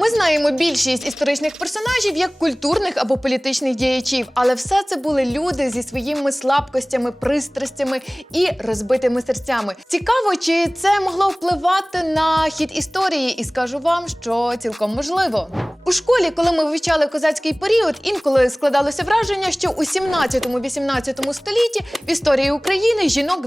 Ми знаємо більшість історичних персонажів як культурних або політичних діячів, але все це були люди зі своїми слабкостями, пристрастями і розбитими серцями. Цікаво, чи це могло впливати на хід історії, і скажу вам, що цілком можливо. У школі, коли ми вивчали козацький період, інколи складалося враження, що у 17-18 столітті в історії України жінок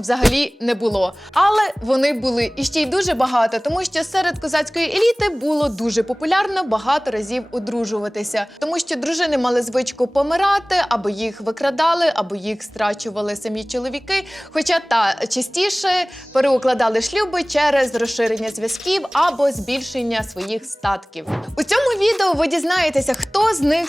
взагалі не було. Але вони були і ще й дуже багато, тому що серед козацької еліти було дуже популярно багато разів одружуватися, тому що дружини мали звичку помирати, або їх викрадали, або їх страчували самі чоловіки. Хоча та частіше переукладали шлюби через розширення зв'язків або збільшення своїх статків. У цьому відео ви дізнаєтеся, хто з них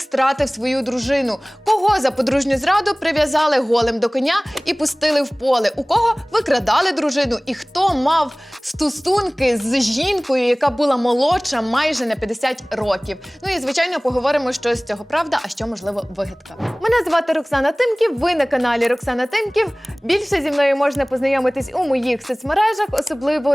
стратив свою дружину, кого за подружню зраду прив'язали голим до коня і пустили в поле, у кого викрадали дружину, і хто мав стосунки з жінкою, яка була молодша майже на 50 років. Ну і звичайно поговоримо, що з цього правда, а що можливо вигадка. Мене звати Роксана Тимків. Ви на каналі Роксана Тимків. Більше зі мною можна познайомитись у моїх соцмережах. Особливо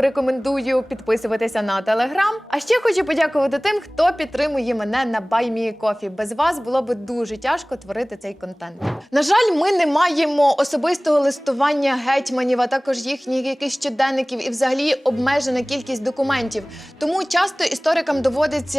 рекомендую підписуватися на телеграм. А ще хочу подякувати тим, хто підтримує мене на BuyMeCoffee. Без вас було б дуже тяжко творити цей контент. На жаль, ми не маємо особистого листування гетьманів, а також їхніх якихось щоденників і взагалі обмежена кількість документів. Тому часто історикам доводиться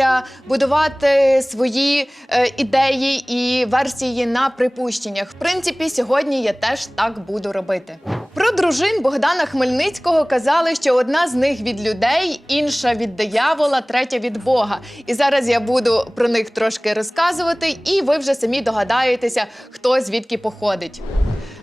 будувати свої е, ідеї і версії на припущеннях. В принципі, сьогодні я теж так буду робити. Про дружин Богдана Хмельницького казали, що одна з них від людей, інша від диявола, третя від Бога. І зараз я буду про них трошки розказувати, і ви вже самі догадаєтеся, хто звідки походить.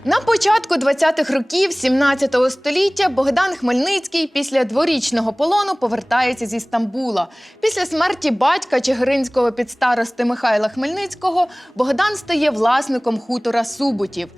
На початку 20-х років 17 століття Богдан Хмельницький після дворічного полону повертається зі Стамбула. Після смерті батька Чигиринського підстарости Михайла Хмельницького Богдан стає власником хутора Суботів.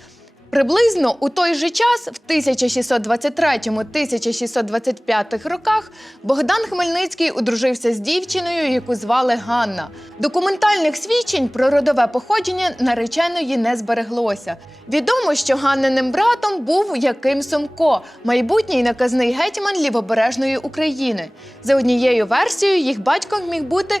Приблизно у той же час, в 1623-1625 роках, Богдан Хмельницький одружився з дівчиною, яку звали Ганна. Документальних свідчень про родове походження нареченої не збереглося. Відомо, що Ганниним братом був Яким Сомко, майбутній наказний гетьман лівобережної України. За однією версією, їх батьком міг бути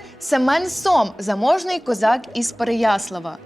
Семен Сом, заможний козак із Переяслава.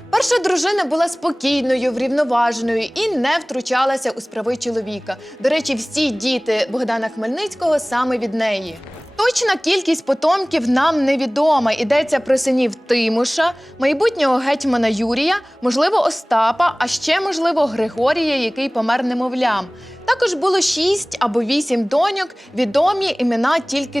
Перша дружина була спокійною, врівноваженою і не втручалася у справи чоловіка. До речі, всі діти Богдана Хмельницького саме від неї. Точна кількість потомків нам невідома. Йдеться про синів Тимуша, майбутнього гетьмана Юрія, можливо, Остапа, а ще можливо Григорія, який помер немовлям. Також було шість або вісім доньок, відомі імена тільки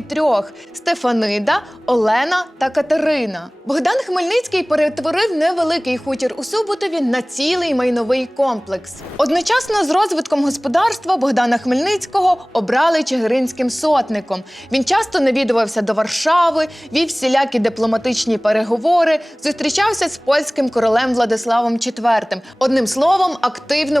трьох: Стефанида, Олена та Катерина. Богдан Хмельницький перетворив невеликий хутір у Суботові на цілий майновий комплекс. Одночасно з розвитком господарства Богдана Хмельницького обрали чигиринським сотником. Він часто навідувався до Варшави, вів всілякі дипломатичні переговори, зустрічався з польським королем Владиславом IV. Одним словом, активно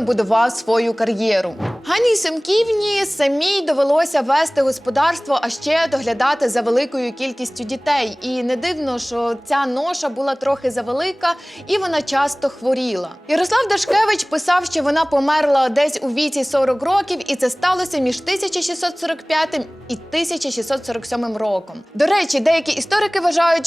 будував свою кар'єру. Ганні Семківні самій довелося вести господарство, а ще доглядати за великою кількістю дітей. І не дивно, що ця ноша була трохи завелика, і вона часто хворіла. Ярослав Дашкевич писав, що вона померла десь у віці 40 років, і це сталося між 1645 і 1647 роком. До речі, деякі історики вважають,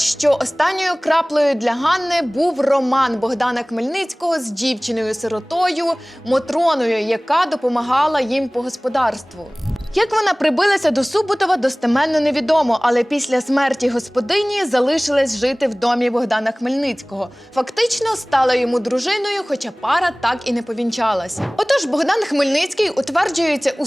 що останньою краплею для Ганни був роман Богдана Хмельницького з дівчиною-сиротою Мотроною, яка допомагала їм по господарству. Як вона прибилася до Суботова, достеменно невідомо, але після смерті господині залишилась жити в домі Богдана Хмельницького. Фактично стала йому дружиною, хоча пара так і не повінчалась. Отож, Богдан Хмельницький утверджується у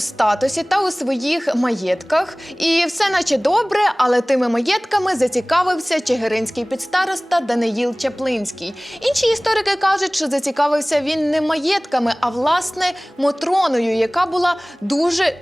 статусі та у своїх маєтках, і все наче добре, але тими маєтками зацікавився чигиринський підстароста Даниїл Чаплинський. Інші історики кажуть, що зацікавився він не маєтками, а власне Мотроною, яка була дуже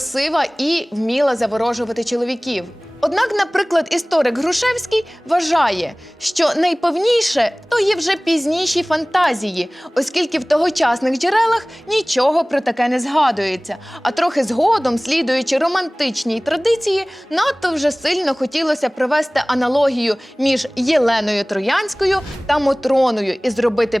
красива і вміла заворожувати чоловіків. Однак, наприклад, історик Грушевський вважає, що найповніше то є вже пізніші фантазії, оскільки в тогочасних джерелах нічого про таке не згадується. А трохи згодом, слідуючи романтичній традиції, надто вже сильно хотілося провести аналогію між Єленою Троянською та Мотроною і зробити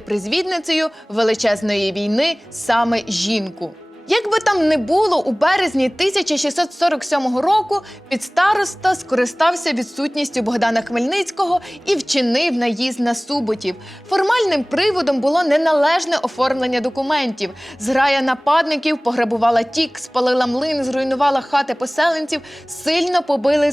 призвідницею величезної війни саме жінку. Як би там не було, у березні 1647 року підстароста скористався відсутністю Богдана Хмельницького і вчинив наїзд на суботів. Формальним приводом було неналежне оформлення документів. Зграя нападників пограбувала тік, спалила млин, зруйнувала хати поселенців, сильно побили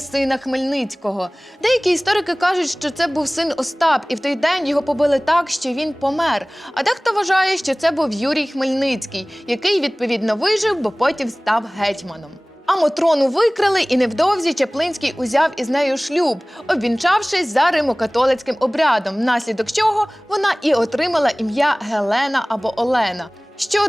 сина Хмельницького. Деякі історики кажуть, що це був син Остап, і в той день його побили так, що він помер. А дехто вважає, що це був Юрій Хмельницький, який відповідно вижив, бо потім став гетьманом. А Мотрону викрили, і невдовзі Чаплинський узяв із нею шлюб, обвінчавшись за римокатолицьким обрядом, внаслідок чого вона і отримала ім'я Гелена або Олена. Що,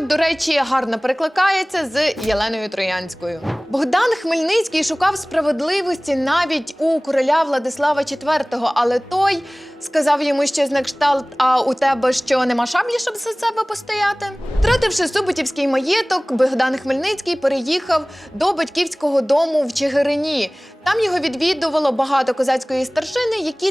до речі, гарно перекликається з Єленою Троянською. Богдан Хмельницький шукав справедливості навіть у короля Владислава IV, але той сказав йому щось на кшталт: а у тебе що нема шаблі, щоб за себе постояти? Втративши Суботівський маєток, Богдан Хмельницький переїхав до батьківського дому в Чигирині. Там його відвідувало багато козацької старшини, які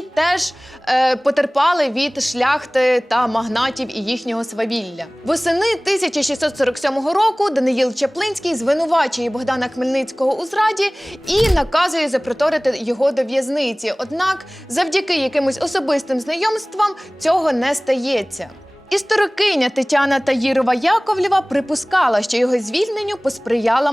теж е, потерпали від шляхти та магнатів і їхнього свавілля. Восени 1647 року Даниїл Чаплинський звинувачує Богдана Хмельницького у зраді і наказує запроторити його до в'язниці. Однак, завдяки якимось особистим знайомствам цього не стається. Історикиня Тетяна Таїрова Яковлєва припускала, що його звільненню посприяла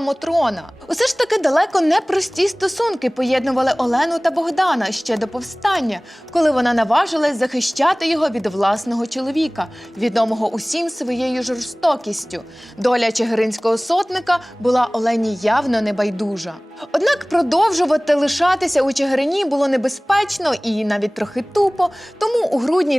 Мотрона. Усе ж таки далеко не прості стосунки поєднували Олену та Богдана ще до повстання, коли вона наважилась захищати його від власного чоловіка, відомого усім своєю жорстокістю. Доля чигиринського сотника була Олені явно небайдужа. Однак продовжувати лишатися у Чигирині було небезпечно і навіть трохи тупо. Тому у грудні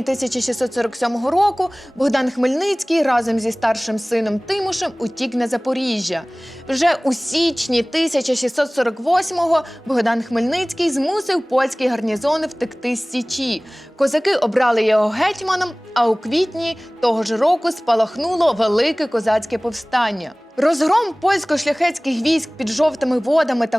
1647 року Богдан Хмельницький разом зі старшим сином Тимошем утік на Запоріжжя. Вже у січні 1648-го Богдан Хмельницький змусив польські гарнізони втекти з Січі. Козаки обрали його гетьманом, а у квітні того ж року спалахнуло велике козацьке повстання. Розгром польсько-шляхетських військ під жовтими водами та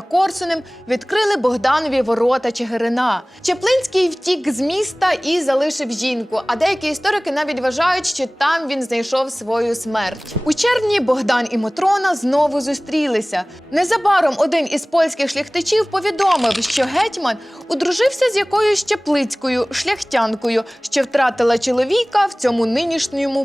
Корсунем відкрили Богданові ворота Чигирина. Чеплинський втік з міста і залишив жінку. А деякі історики навіть вважають, що там він знайшов свою смерть. У червні Богдан і Мотрона знову зустрілися. Незабаром один із польських шляхтичів повідомив, що гетьман одружився з якоюсь чеплицькою шляхтянкою, що втратила чоловіка в цьому нинішньому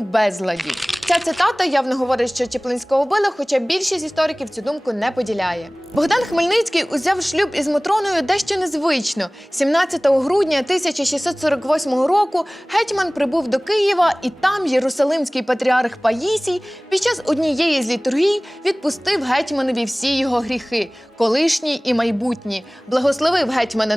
безладі. Ця цитата явно говорить, що Чеплинського вбили, хоча більшість істориків цю думку не поділяє. Богдан Хмельницький узяв шлюб із Мотроною дещо незвично. 17 грудня 1648 року гетьман прибув до Києва, і там Єрусалимський патріарх Паїсій під час однієї з літургій відпустив гетьманові всі його гріхи, колишні і майбутні, благословив гетьмана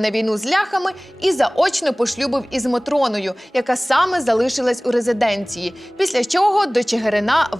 на війну з ляхами і заочно пошлюбив із Мотроною, яка саме залишилась у резиденції. Після чого до Чигирина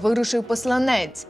вирушив посланець.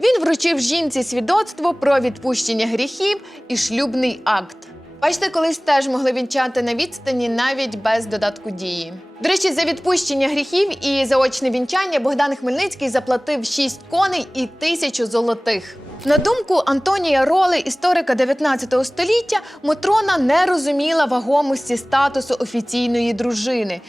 Він вручив жінці свідоцтво про відпущення гріхів і шлюбний акт. Бачите, колись теж могли вінчати на відстані навіть без додатку дії. До речі, за відпущення гріхів і заочне вінчання Богдан Хмельницький заплатив 6 коней і тисячу золотих. На думку Антонія Роли, історика 19 століття, Мотрона не розуміла вагомості статусу офіційної дружини.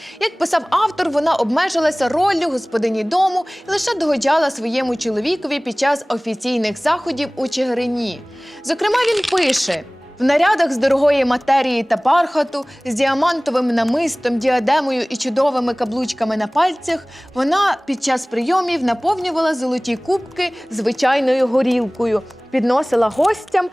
Як писав автор, вона обмежилася роллю господині дому і лише догоджала своєму чоловікові під час офіційних заходів у Чигирині. Зокрема, він пише. В нарядах з дорогої матерії та бархату, з діамантовим намистом, діадемою і чудовими каблучками на пальцях, вона під час прийомів наповнювала золоті кубки звичайною горілкою, підносила гостям,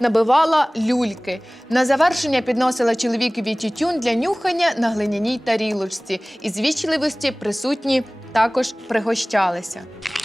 набивала люльки. На завершення підносила чоловікові тютюн для нюхання на глиняній тарілочці. Із вічливості присутні також пригощалися.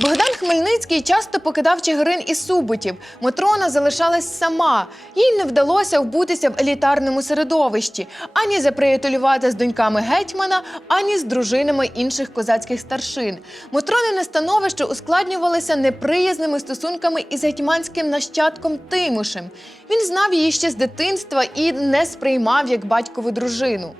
Богдан Хмельницький часто покидав Чигирин і Суботів. Мотрона залишалась сама. Їй не вдалося вбутися в елітарному середовищі, ані заприятелювати з доньками гетьмана, ані з дружинами інших козацьких старшин. Мотронине становище ускладнювалося неприязними стосунками із гетьманським нащадком Тимошем. Він знав її ще з дитинства і не сприймав як батькову дружину.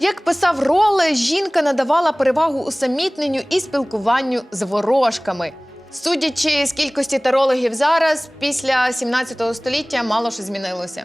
Як писав Роле, жінка надавала перевагу усамітненню і спілкуванню з ворожками. Судячи з кількості тарологів зараз, після 17 століття мало що змінилося.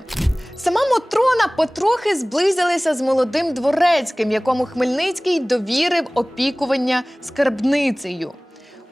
Сама Мотрона потрохи зблизилася з молодим дворецьким, якому Хмельницький довірив опікування скарбницею.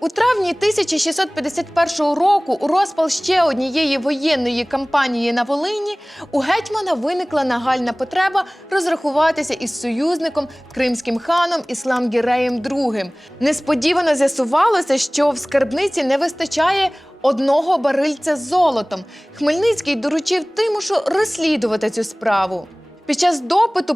У травні 1651 року, у розпал ще однієї воєнної кампанії на Волині, у гетьмана виникла нагальна потреба розрахуватися із союзником кримським ханом Іслам Гіреєм II. Несподівано з'ясувалося, що в скарбниці не вистачає одного барильця з золотом. Хмельницький доручив Тимушу розслідувати цю справу. Під час допиту,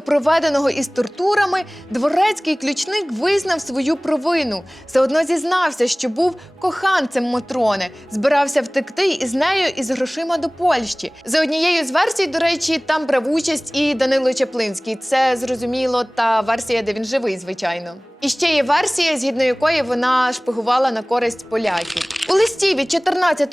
проведеного із тортурами, дворецький ключник визнав свою провину. Все одно зізнався, що був коханцем Мотрони, збирався втекти із нею із грошима до Польщі. За однією з версій, до речі, там брав участь і Данило Чаплинський. Це зрозуміло, та версія, де він живий, звичайно. І ще є версія, згідно якої вона шпигувала на користь поляків. У листі від 14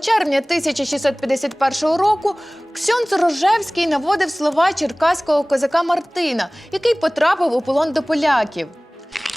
червня 1651 року Ксьонц Рожевський наводив слова черкаського козака Мартина, який потрапив у полон до поляків.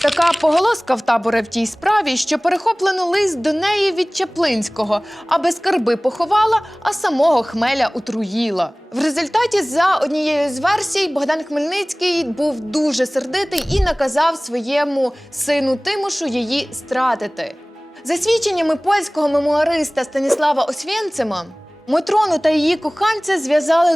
Така поголоска в табора в тій справі, що перехоплено лист до неї від Чаплинського, аби скарби поховала, а самого хмеля утруїла. В результаті, за однією з версій, Богдан Хмельницький був дуже сердитий і наказав своєму сину Тимошу її стратити. За свідченнями польського мемуариста Станіслава Освєнцима, Мотрону та її коханця зв'язали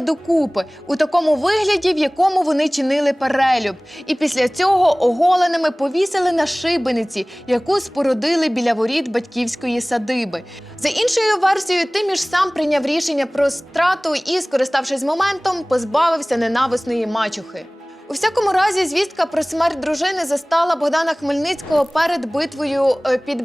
докупи у такому вигляді, в якому вони чинили перелюб, і після цього оголеними повісили на шибениці, яку спородили біля воріт батьківської садиби. За іншою версією, Тиміш сам прийняв рішення про страту і, скориставшись моментом, позбавився ненависної мачухи. У всякому разі, звістка про смерть дружини застала Богдана Хмельницького перед битвою е, під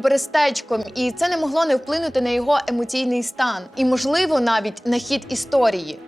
Берестечком, і це не могло не вплинути на його емоційний стан і, можливо, навіть на хід історії.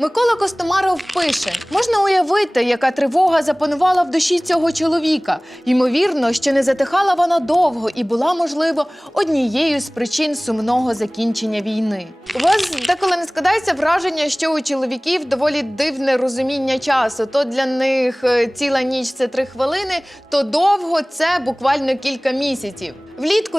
Микола Костомаров пише: можна уявити, яка тривога запанувала в душі цього чоловіка. Ймовірно, що не затихала вона довго і була, можливо, однією з причин сумного закінчення війни. У вас деколи не складається враження, що у чоловіків доволі дивне розуміння часу. То для них е, ціла ніч це три хвилини, то довго це буквально кілька місяців. Влітку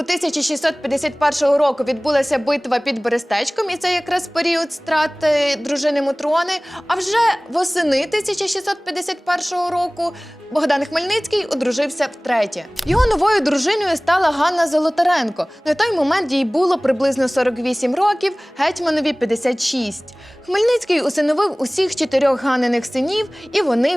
1651 року відбулася битва під Берестечком, і це якраз період страти дружини Мотрони. А вже восени 1651 року Богдан Хмельницький одружився втретє. Його новою дружиною стала Ганна Золотаренко. На той момент їй було приблизно 48 років, гетьманові 56. Хмельницький усиновив усіх чотирьох ганених синів, і вони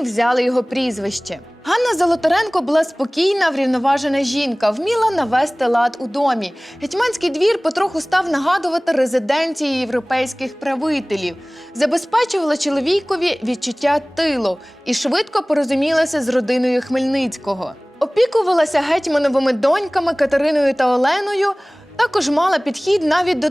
взяли його прізвище. Ганна Золотаренко була спокійна, врівноважена жінка, вміла навести лад у домі. Гетьманський двір потроху став нагадувати резиденції європейських правителів, забезпечувала чоловікові відчуття тилу і швидко порозумілася з родиною Хмельницького. Опікувалася гетьмановими доньками Катериною та Оленою. Також мала підхід навіть до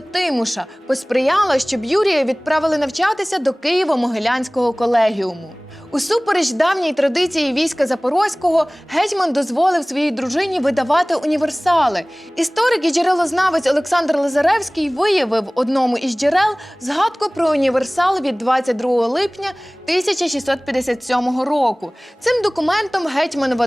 Тимуша, посприяла, щоб Юрія відправили навчатися до Києво-Могилянського колегіуму. Усупереч давній традиції війська Запорозького, гетьман дозволив своїй дружині видавати універсали. Історик і джерелознавець Олександр Лазаревський виявив одному із джерел згадку про універсал від 22 липня 1657 року. Цим документом гетьманова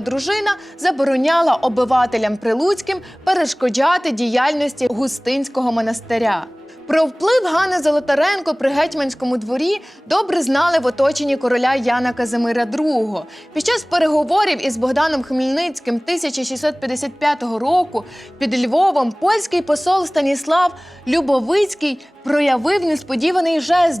дружина забороняла обивателям прилуцьким перешкоджати діяльності Густинського монастиря. Про вплив Гани Золотаренко при гетьманському дворі добре знали в оточенні короля Яна Казимира II. Під час переговорів із Богданом Хмельницьким 1655 року під Львовом польський посол Станіслав Любовицький проявив несподіваний жест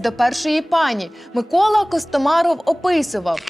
до першої пані. Микола Костомаров описував.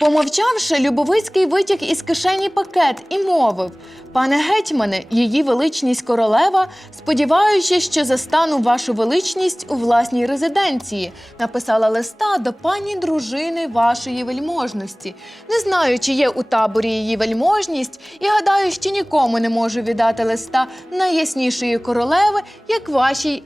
Помовчавши, Любовицький витяг із кишені пакет і мовив: Пане гетьмане, її величність королева, сподіваючись, що застану вашу величність у власній резиденції, написала листа до пані дружини вашої вельможності. Не знаю, чи є у таборі її вельможність, і гадаю, що нікому не можу віддати листа найяснішої королеви, як вашій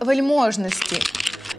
вельможності.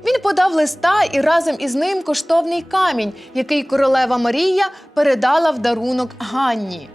Він подав листа і разом із ним коштовний камінь, який королева Марія передала в дарунок Ганні.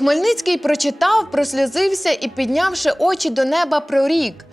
Хмельницький прочитав, прослізився і, піднявши очі до неба, прорік.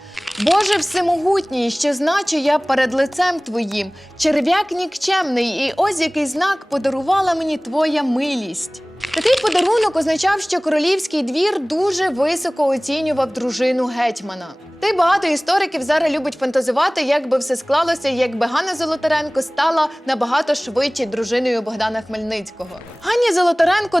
Боже всемогутній, що значу я перед лицем твоїм, черв'як нікчемний, і ось який знак подарувала мені твоя милість. Такий подарунок означав, що королівський двір дуже високо оцінював дружину гетьмана. Й багато істориків зараз любить фантазувати, як би все склалося, якби Ганна Золотаренко стала набагато швидше дружиною Богдана Хмельницького. Ганні Золотаренко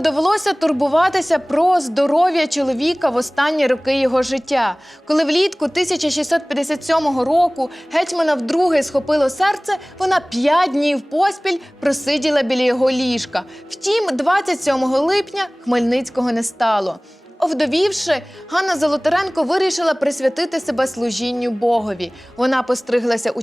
довелося турбуватися про здоров'я чоловіка в останні роки його життя, коли влітку 1657 року гетьмана вдруге схопило серце. Вона п'ять днів поспіль просиділа біля його ліжка. Втім, 27 липня Хмельницького не стало. Овдовівши, Ганна Золотаренко вирішила присвятити себе служінню Богові. Вона постриглася у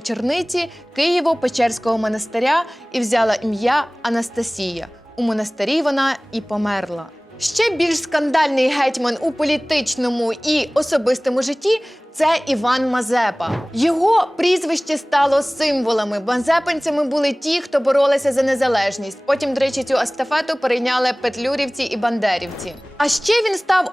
черниці Києво-Печерського монастиря і взяла ім'я Анастасія. У монастирі вона і померла. Ще більш скандальний гетьман у політичному і особистому житті це Іван Мазепа. Його прізвище стало символами. Мазепинцями були ті, хто боролися за незалежність. Потім, до речі, цю естафету перейняли петлюрівці і бандерівці. А ще він став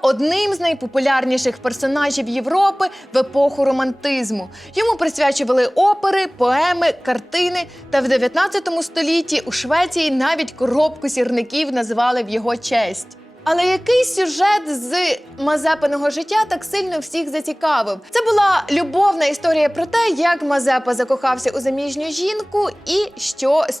одним з найпопулярніших персонажів Європи в епоху романтизму. Йому присвячували опери, поеми, картини. Та в 19 столітті у Швеції навіть коробку сірників назвали в його честь. Але який сюжет з Мазепиного життя так сильно всіх зацікавив? Це була любовна історія про те, як Мазепа закохався у заміжню жінку, і що з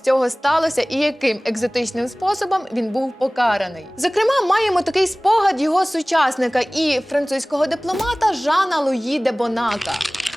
цього сталося, і яким екзотичним способом він був покараний. Зокрема, маємо такий спогад його сучасника і французького дипломата Жана Луї де Бонака.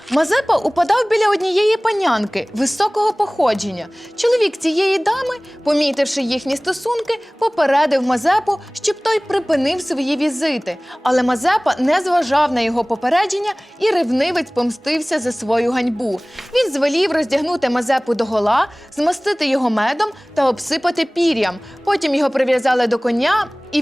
Мазепа упадав біля однієї панянки високого походження. Чоловік цієї дами, помітивши їхні стосунки, попередив Мазепу, щоб той припинив свої візити. Але Мазепа не зважав на його попередження і ревнивець помстився за свою ганьбу. Він звелів роздягнути Мазепу догола, змастити його медом та обсипати пір'ям. Потім його прив'язали до коня і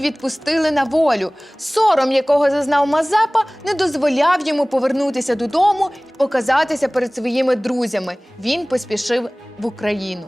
відпустили на волю. Сором, якого зазнав Мазепа, не дозволяв йому повернутися додому і показатися перед своїми друзями. Він поспішив в Україну.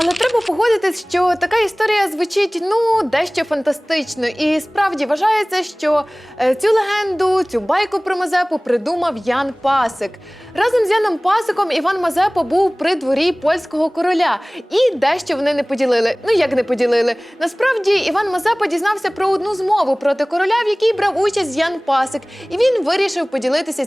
Але треба погодитись, що така історія звучить ну дещо фантастично, і справді вважається, що е, цю легенду, цю байку про Мазепу придумав Ян Пасик. Разом з Яном Пасиком Іван Мазепа був при дворі польського короля, і дещо вони не поділили. Ну як не поділили? Насправді Іван Мазепа дізнався про одну змову проти короля, в якій брав участь Ян Пасик, і він вирішив поділитися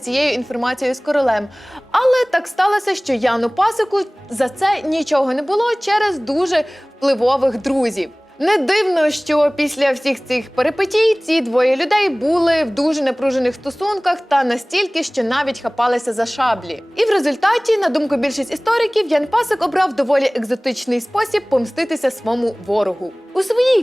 цією інформацією з королем. Але так сталося, що Яну Пасику за це нічого не було через дуже впливових друзів. Не дивно, що після всіх цих перипетій ці двоє людей були в дуже напружених стосунках та настільки, що навіть хапалися за шаблі. І в результаті, на думку більшість істориків, Ян Пасик обрав доволі екзотичний спосіб помститися своєму ворогу. У своїй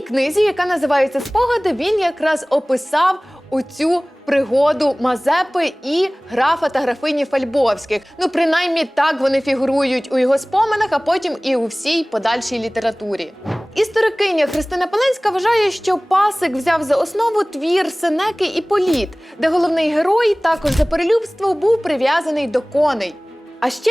книзі, яка називається Спогади, він якраз описав оцю пригоду Мазепи і графа та графині Фальбовських. Ну, принаймні так вони фігурують у його споминах, а потім і у всій подальшій літературі. Історикиня Христина Поленська вважає, що Пасик взяв за основу твір Сенеки і Політ, де головний герой також за перелюбство був прив'язаний до коней. А ще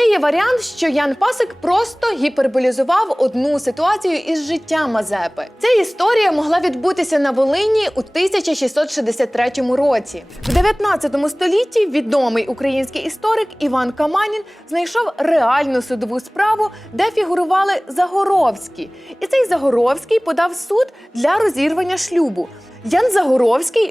є варіант, що Ян Пасик просто гіперболізував одну ситуацію із життя Мазепи. Ця історія могла відбутися на Волині у 1663 році. В 19 столітті відомий український історик Іван Каманін знайшов реальну судову справу, де фігурували Загоровські. І цей Загоровський подав суд для розірвання шлюбу. Ян Загоровський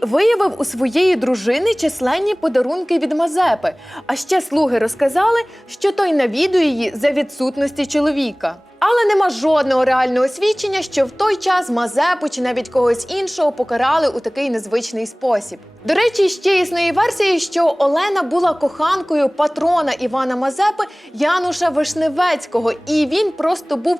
виявив у своєї дружини численні подарунки від Мазепи. А ще слуги розказали, що той навідує її за відсутності чоловіка. Але нема жодного реального свідчення, що в той час Мазепу чи навіть когось іншого покарали у такий незвичний спосіб. До речі, ще існує версія, що Олена була коханкою патрона Івана Мазепи Януша Вишневецького, і він просто був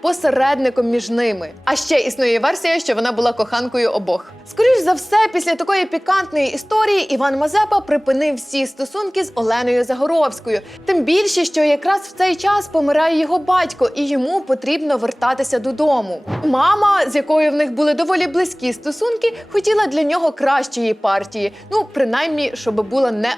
посередником між ними. А ще існує версія, що вона була коханкою обох. Скоріш за все, після такої пікантної історії Іван Мазепа припинив всі стосунки з Оленою Загоровською. Тим більше, що якраз в цей час помирає його батько, і йому потрібно вертатися додому. Мама, з якою в них були доволі близькі стосунки, хотіла для нього кращої партії. Ну, принаймні, щоб була не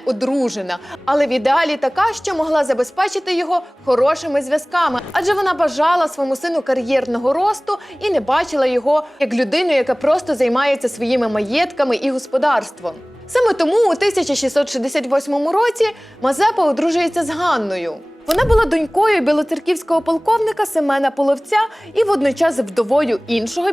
одружена. Але в ідеалі така, що могла забезпечити його хорошими зв'язками, адже вона бажала своєму сину кар'єрного росту і не бачила його як людину, яка просто займається своїми маєтками і господарством. Саме тому у 1668 році Мазепа одружується з Ганною. Вона була донькою білоцерківського полковника Семена Половця і водночас вдовою іншого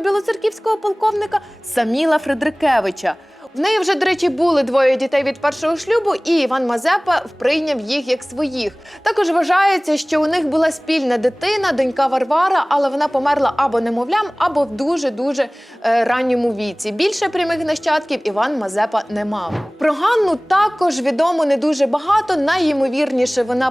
білоцерківського полковника Саміла Фредрикевича. В неї вже, до речі, були двоє дітей від першого шлюбу, і Іван Мазепа прийняв їх як своїх. Також вважається, що у них була спільна дитина, донька Варвара, але вона померла або немовлям, або в дуже дуже е, ранньому віці. Більше прямих нащадків Іван Мазепа не мав. Про Ганну також відомо не дуже багато. Найімовірніше вона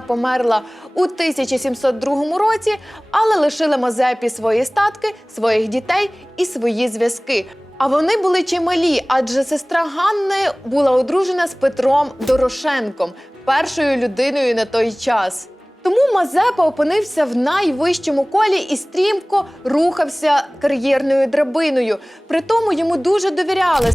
померла у 1702 році, але лишила Мазепі свої статки, своїх дітей і свої зв'язки. А вони були чималі, адже сестра Ганни була одружена з Петром Дорошенком, першою людиною на той час. Тому Мазепа опинився в найвищому колі і стрімко рухався кар'єрною драбиною. При тому йому дуже довіряли.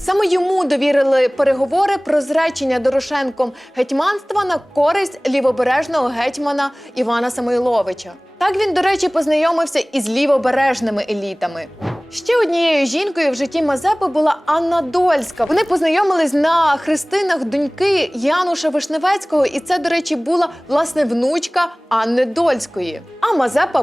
Саме йому довірили переговори про зречення Дорошенком гетьманства на користь лівобережного гетьмана Івана Самойловича. Так він, до речі, познайомився із лівобережними елітами. Ще однією жінкою в житті Мазепи була Анна Дольська. Вони познайомились на хрестинах доньки Януша Вишневецького, і це, до речі, була власне внучка Анни Дольської. А Мазепа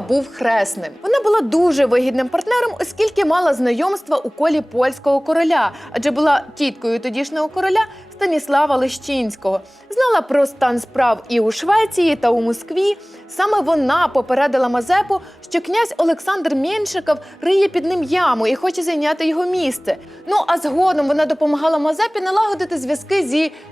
був хресним. Вона була дуже вигідним партнером, оскільки мала знайомства у колі польського короля, адже була тіткою тодішнього короля Станіслава Лещинського. Знала про стан справ і у Швеції та у Москві. Саме вона попередила Мазепу, що князь Олександр Меншиков риє під ним яму і хоче зайняти його місце. Ну а згодом вона допомагала Мазепі налагодити зв'язки зі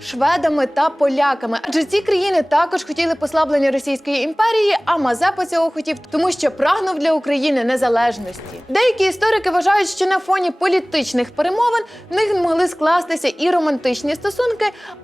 шведами та поляками, адже ці країни також хотіли послаблення Російської імперії, а Мазепа цього хотів, тому що прагнув для України незалежності. Деякі історики вважають, що на фоні політичних перемовин в них могли скластися і романтичні стосунки,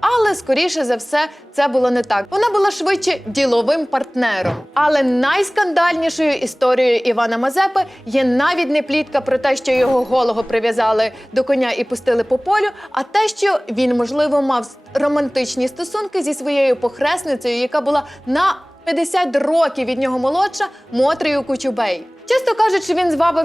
але скоріше за все це було не так. Вона була швидше діловим партнером. Але найскандальнішою історією Івана Мазепи є навіть не плітка про те, що його голого прив'язали до коня і пустили по полю, а те, що він можливо мав романтичні стосунки зі своєю похресницею, яка була на 50 років від нього молодша Мотрію Кучубей. Часто кажуть, що він звабив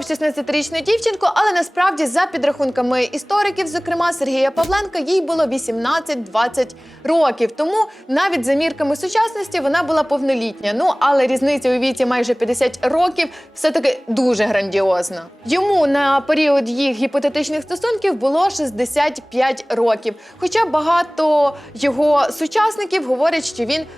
16-річну дівчинку, але насправді, за підрахунками істориків, зокрема Сергія Павленка, їй було 18-20 років. Тому навіть за мірками сучасності вона була повнолітня. Ну але різниця у віці майже 50 років все-таки дуже грандіозна. Йому на період їх гіпотетичних стосунків було 65 років. Хоча багато його сучасників говорять, що він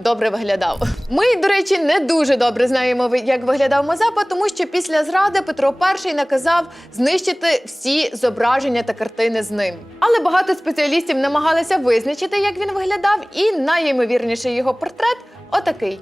добре виглядав. Ми, до речі, не дуже добре знаємо, як виглядав Мазепа, тому що після зради Петро І наказав знищити всі зображення та картини з ним. Але багато спеціалістів намагалися визначити, як він виглядав, і найімовірніший його портрет отакий.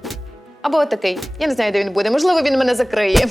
Або отакий. Я не знаю, де він буде. Можливо, він мене закриє.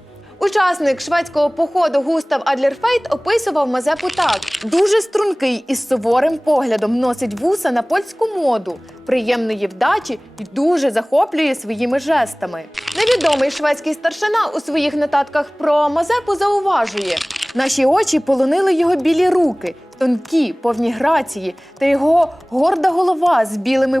Учасник шведського походу Густав Адлерфейт описував Мазепу так: дуже стрункий із суворим поглядом носить вуса на польську моду, приємної вдачі і дуже захоплює своїми жестами. Невідомий шведський старшина у своїх нотатках про Мазепу зауважує: наші очі полонили його білі руки. Тонкі, повні грації та його горда голова з білими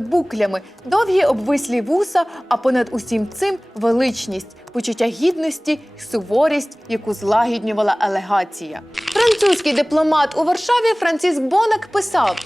буклями, довгі обвислі вуса, а понад усім цим величність, почуття гідності суворість, яку злагіднювала елегація. Французький дипломат у Варшаві Франциск Бонак писав: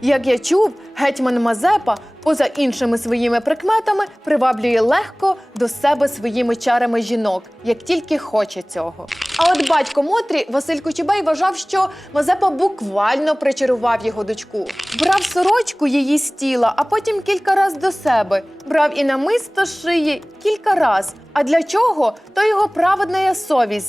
як я чув, гетьман Мазепа, поза іншими своїми прикметами, приваблює легко до себе своїми чарами жінок, як тільки хоче цього. А от батько Мотрі Василь Кочубей вважав, що Мазепа буквально причарував його дочку. Брав сорочку її з тіла, а потім кілька раз до себе. Брав і намисто шиї кілька раз. А для чого? То його праведна совість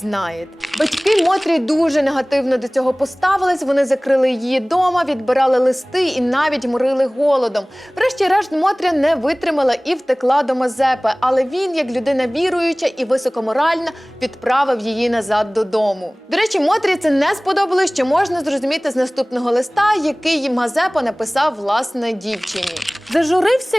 знає. Батьки Мотрі дуже негативно до цього поставились. Вони закрили її дома, відбирали листи і навіть морили голодом. Врешті-решт Мотря не витримала і втекла до Мазепи, але він, як людина віруюча і високоморальна, відправив її назад додому. До речі, Мотрі це не сподобалось, що можна зрозуміти з наступного листа, який Мазепа написав власне дівчині. Зажурився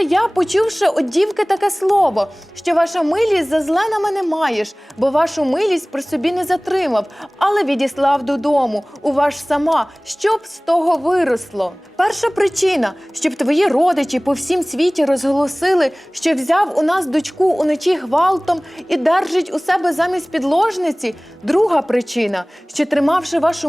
я, почувши од дівки таке слово, що ваша милість за зле на мене маєш, бо вашу милість при собі не затримав, але відіслав додому. У ваш сама, щоб з того виросло. Перша причина, щоб твої родичі по всім світі розголосили, що взяв у нас дочку уночі гвалтом і держить у себе замість підложниці. Друга причина, що тримавши вашу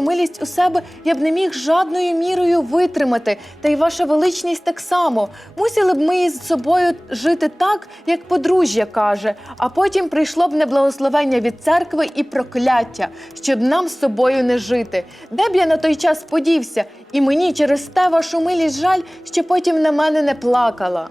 милість у себе, я б не міг жадною мірою витримати, та й ваша величність так само. Мусили б ми із собою жити так, як подружжя каже, а потім прийшло б неблагословення від церкви і прокляття, щоб нам з собою не жити. Де б я на той час подівся, і мені через те вашу милість жаль, що потім на мене не плакала.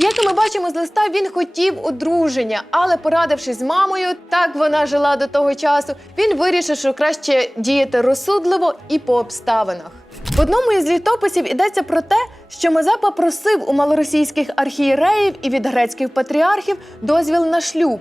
Як ми бачимо з листа, він хотів одруження, але порадившись з мамою, так вона жила до того часу. Він вирішив, що краще діяти розсудливо і по обставинах. В одному із літописів йдеться про те, що Мазепа просив у малоросійських архієреїв і від грецьких патріархів дозвіл на шлюб.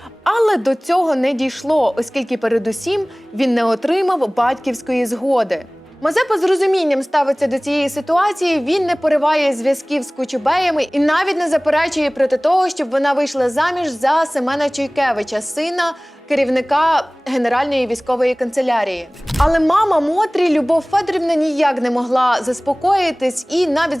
Але до цього не дійшло, оскільки передусім він не отримав батьківської згоди. Мазепа з розумінням ставиться до цієї ситуації. Він не пориває зв'язків з Кучубеями і навіть не заперечує проти того, щоб вона вийшла заміж за Семена Чуйкевича, сина керівника Генеральної військової канцелярії. Але мама Мотрі Любов Федорівна ніяк не могла заспокоїтись і навіть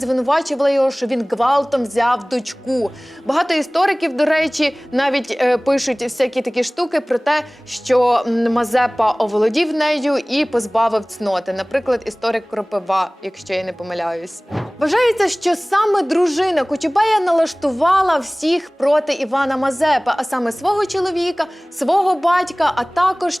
звинувачувала його, що він гвалтом взяв дочку. Багато істориків, до речі, навіть е, пишуть всякі такі штуки про те, що Мазепа оволодів нею і позбавив цноти. Наприклад, історик Кропива, якщо я не помиляюсь. Вважається, що саме дружина Кочубея налаштувала всіх проти Івана Мазепи, а саме свого чоловіка, свого батька, а також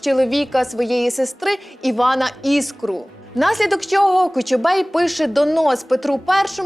чоловіка своєї сестри Івана Іскру. Внаслідок чого Кучубей пише донос Петру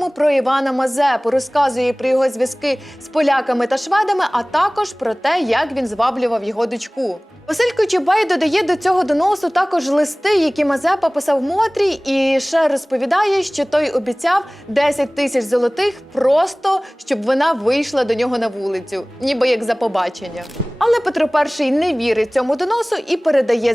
І про Івана Мазепу, розказує про його зв'язки з поляками та шведами, а також про те, як він зваблював його дочку. Василь Кочубей додає до цього доносу також листи, які Мазепа писав Мотрі, і ще розповідає, що той обіцяв 10 тисяч золотих просто щоб вона вийшла до нього на вулицю, ніби як за побачення. Але Петро І не вірить цьому доносу і передає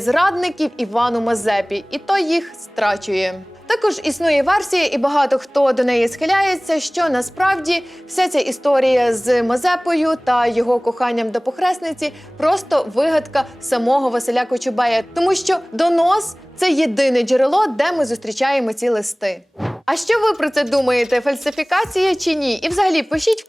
зрадників Івану Мазепі, і той їх страчує. Також існує версія, і багато хто до неї схиляється, що насправді вся ця історія з Мазепою та його коханням до похресниці просто вигадка самого Василя Кочубея, тому що донос це єдине джерело, де ми зустрічаємо ці листи. А що ви про це думаєте? Фальсифікація чи ні? І взагалі пишіть в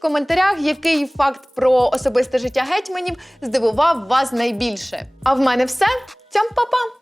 коментарях, який факт про особисте життя гетьманів здивував вас найбільше. А в мене все. Цьом па-па!